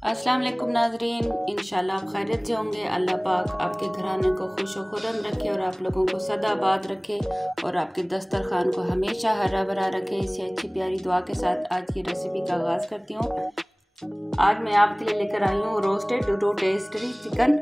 अस्सलाम वालेकुम नाजरीन इंशाल्लाह आप खैरियत से होंगे अल्लाह पाक आपके घराने को खुश खुरम रखे और आप लोगों को सदाबाद रखे और आपके दस्तरखान को हमेशा हरा भरा रखे इसी अच्छी प्यारी दुआ के साथ आज की रेसिपी का आगाज़ करती हूँ आज मैं आपके लिए लेकर आई हूँ रोस्टेड डूडो टेस्टरी चिकन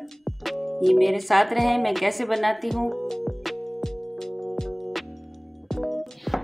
ये मेरे साथ रहें मैं कैसे बनाती हूँ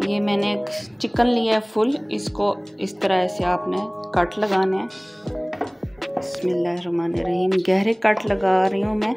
ये मैंने चिकन लिया है फुल इसको इस तरह से आपने कट लगाने हैं बसमीम गहरे कट लगा रही हूँ मैं,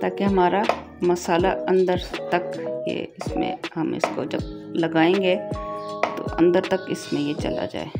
ताकि हमारा मसाला अंदर तक ये इसमें हम इसको जब लगाएँगे तो अंदर तक इसमें ये चला जाए।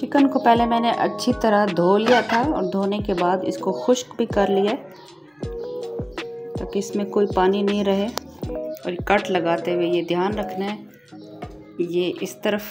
चिकन को पहले मैंने अच्छी तरह धो लिया था और धोने के बाद इसको खुश्क भी कर लिया, ताकि इसमें कोई पानी नहीं रहे। और कट लगाते हुए ये ध्यान रखना है। ये इस तरफ़,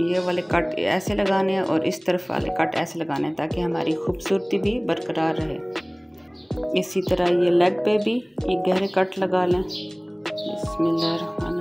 ये वाले कट ऐसे लगाने हैं और इस तरफ़ वाले कट ऐसे लगाने हैं ताकि हमारी खूबसूरती भी बरकरार रहे। इसी तरह ये लेग पे भी ये गहरे कट लगा लें।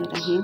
रहीम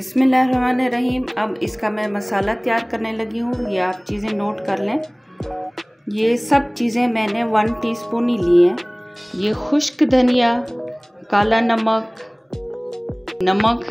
रहीम अब इसका मैं मसाला तैयार करने लगी हूँ। ये आप चीज़ें नोट कर लें। ये सब चीज़ें मैंने वन टीस्पून ही ली हैं। ये खुश्क धनिया, काला नमक नमक,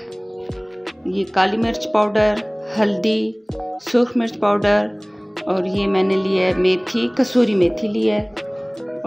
ये काली मिर्च पाउडर, हल्दी, सूख मिर्च पाउडर, और ये मैंने लिया है मेथी, कसूरी मेथी ली है।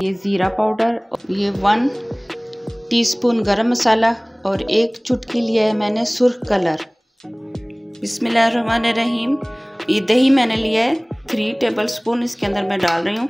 ये ज़ीरा पाउडर, ये वन टीस्पून गरम मसाला। और एक चुटकी लिया है मैंने सुर्ख कलर। रहीम ये दही मैंने लिया है थ्री टेबल स्पून इसके अंदर मैं डाल रही हूँ।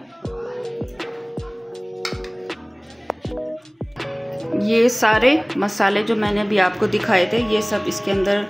ये सारे मसाले जो मैंने अभी आपको दिखाए थे, ये सब इसके अंदर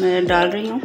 मैं डाल रही हूँ।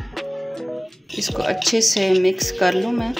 इसको अच्छे से मिक्स कर लूँ मैं।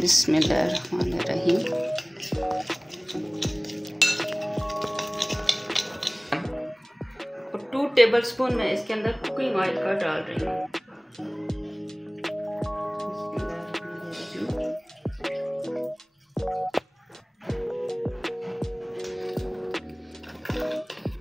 रहीम टेबल स्पून मैं इसके अंदर कुकिंग ऑयल का डाल रही हूँ।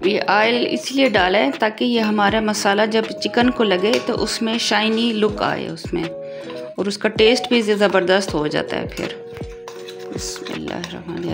ये ऑयल इसलिए डाला है ताकि ये हमारा मसाला जब चिकन को लगे तो उसमें शाइनी लुक आए उसमें। और उसका टेस्ट भी ज़बरदस्त हो जाता है फिर।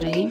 रहीम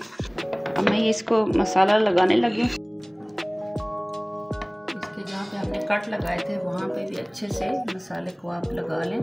अब मैं इसको मसाला लगाने लगी हूँ। कट लगाए थे, वहाँ पे भी अच्छे से मसाले को आप लगा लें।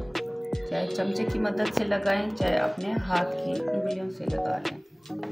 चाहे चमचे की मदद से लगाएँ, चाहे अपने हाथ की उंगलियों से लगा लें,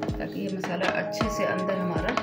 ताकि ये मसाला अच्छे से अंदर हमारा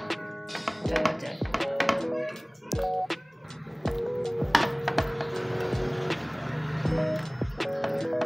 चला जाए।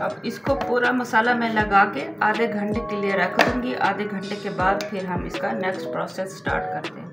अब इसको पूरा मसाला मैं लगा के आधे घंटे के लिए रख दूँगी। आधे घंटे के बाद फिर हम इसका नेक्स्ट प्रोसेस स्टार्ट करते हैं।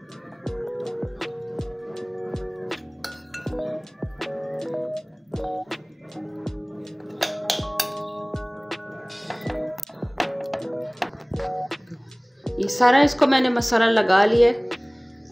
ये सारा इसको मैंने मसाला लगा लिया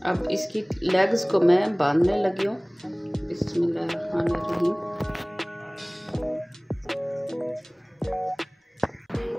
अब इसकी लेग्स को मैं बांधने लगी हूँ।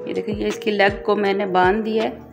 ये देखिए, ये इसकी लेग को मैंने बाँध दिया है।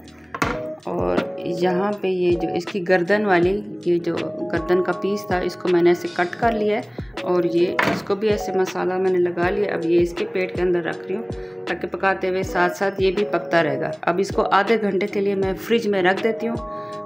और यहाँ पे ये जो इसकी गर्दन वाली, ये जो गर्दन का पीस था, इसको मैंने ऐसे कट कर लिया है। और ये, इसको भी ऐसे मसाला मैंने लगा लिया। अब ये इसके पेट के अंदर रख रही हूँ। ताकि पकाते हुए साथ साथ ये भी पकता रहेगा। अब इसको आधे घंटे के लिए मैं फ्रिज में रख देती हूँ,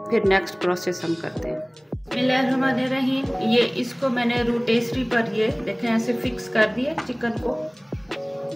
फिर नेक्स्ट प्रोसेस हम करते हैं। रही ये इसको मैंने रूटेस्ट्री पर ये देखें, ऐसे फिक्स कर दिया चिकन को।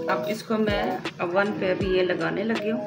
अब इसको मैं अवन पे अभी ये लगाने लगी हूँ।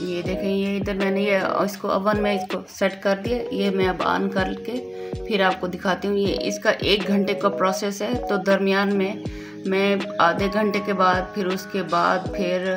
ये देखें, ये इधर मैंने ये, इसको अवन में इसको सेट कर दिया ये मैं अब ऑन करके फिर आपको दिखाती हूँ। ये इसका एक घंटे का प्रोसेस है तो दरमियान में मैं आधे घंटे के बाद, फिर उसके बाद, फिर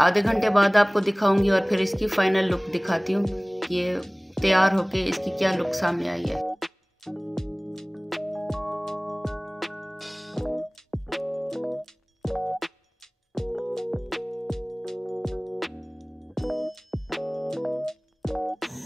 आधे घंटे बाद आपको दिखाऊँगी और फिर इसकी फ़ाइनल लुक दिखाती हूँ ये तैयार होके इसकी क्या लुक सामने आई है।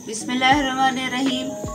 बिस्मिल्लाहिर्रहमानिर्रहीम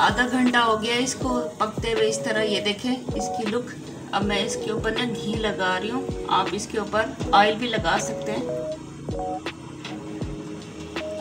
आधा घंटा हो गया इसको पकते हुए इस तरह ये देखें, इसकी लुक अब मैं इसके ऊपर ना घी लगा रही हूँ। आप इसके ऊपर ऑयल भी लगा सकते हैं।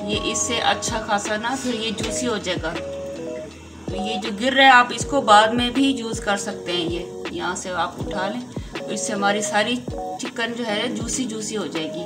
ये इससे अच्छा खासा ना फिर ये जूसी हो जाएगा। तो ये जो गिर रहा है, आप इसको बाद में भी यूज़ कर सकते हैं। ये, यहाँ से आप उठा लें। तो इससे हमारी सारी चिकन जो है जूसी जूसी हो जाएगी।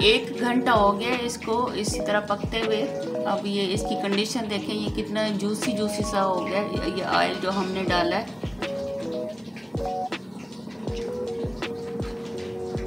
ये एक घंटा हो गया इसको इसी तरह पकते हुए। अब ये इसकी कंडीशन देखें, ये कितना जूसी जूसी सा हो गया, ये ऑयल जो हमने डाला है।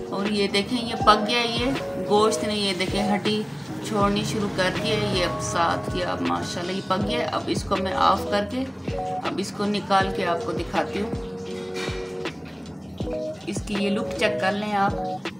और ये देखें, ये पक गया, ये गोश्त ने ये देखें हड्डी छोड़नी शुरू कर दी है, ये अब साथ किया अब माशाल्लाह ये पक गया अब इसको मैं ऑफ़ करके, अब इसको निकाल के आपको दिखाती हूँ। इसकी ये लुक चेक कर लें आप।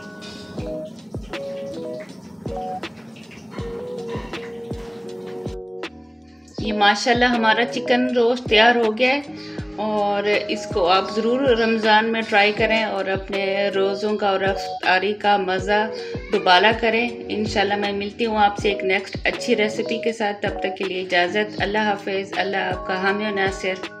माशाल्लाह हमारा चिकन रोस्ट तैयार हो गया है और इसको आप ज़रूर रमज़ान में ट्राई करें और अपने रोज़ों का और अफ्तारी का मज़ा दुबाला करें। इन मैं मिलती हूँ आपसे एक नेक्स्ट अच्छी रेसिपी के साथ। तब तक के लिए इजाज़त। अल्लाह हाफिज़। अल्लाह आपका हामी नासिर।